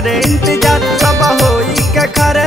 करे इंतज़ार, सब हो के खरे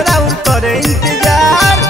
करे इंतज़ार।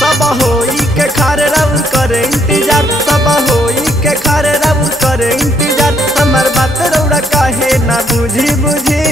सब हो के खरे रहू करे इंतज़ार, सब हो के खरे रहू करे इंतज़ार। हमार बात रौड़ा कहे ना बुझी बुझी।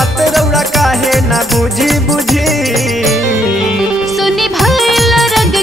बात रौड़ा काहे ना बुझी बुझी। सुनी भइल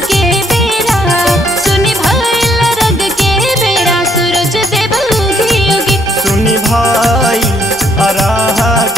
के बेरा के बेरा सूरज सुनी भाई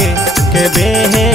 के के बेहे।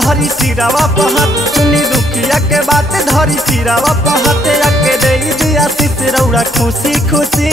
धरी सिरावा पहत। चुनी दुखिया के बात धरी सिरावा पहत। अके दे दिया सिसरौरा खुशी खुशी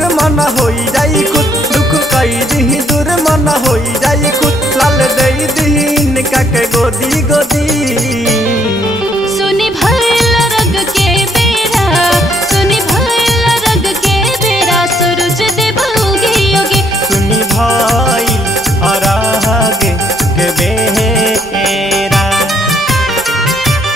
दूर हो होई जाई दुख कई जी दूर मना होई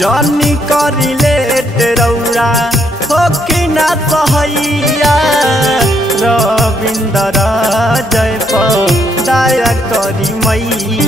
जनी करिले तेरौरा होकिना सहैया रविंद्र जय पौ करी मैया